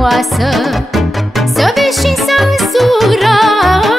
frumoasă Să vezi și s-a însurat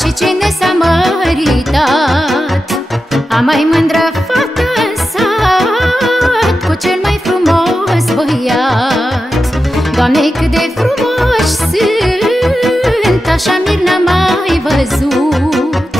Și cine s-a măritat. A mai mândră fată în sat Cu cel mai frumos băiat. Doamne, cât de frumoși sunt Așa mir n-am mai văzut.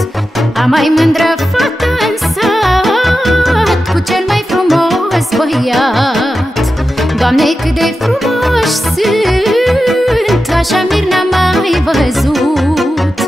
A mai mândră Doamne, cât de frumoși sunt Așa mir n-am mai văzut.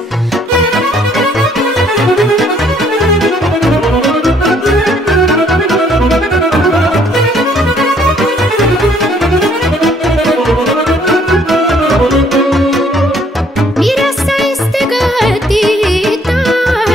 Mireasa este gătită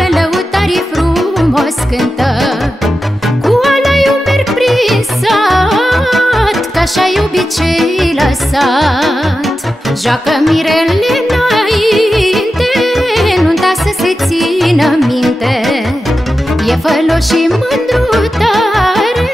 Lăutarii frumos cântă. Cu alaiul merg prin sat Că așa iubit ce lăsat Joacă mirele înainte Nunta să se țină minte. E fălos și mândru tare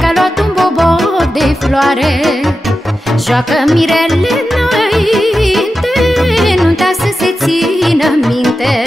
Că a luat un boboc de floare. Joacă mirele înainte Nunta să se țină minte.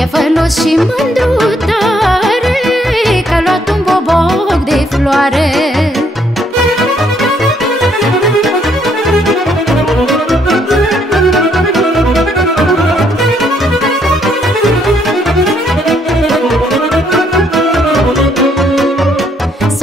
E fălos și mândru tare Că a luat un boboc de floare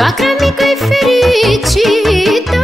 Soacra mică e fericită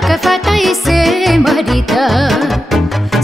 Că fata ei se mărită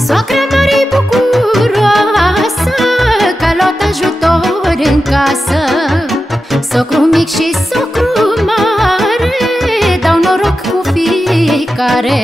Soacra mare e bucuroasă Că a luat ajutor în casă. Socru mic și socru mare Dau noroc cu fiecare.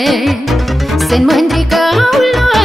Sunt mândri că au la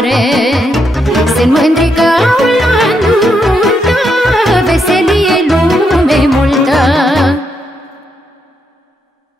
noroc cu fiecare Sunt mândri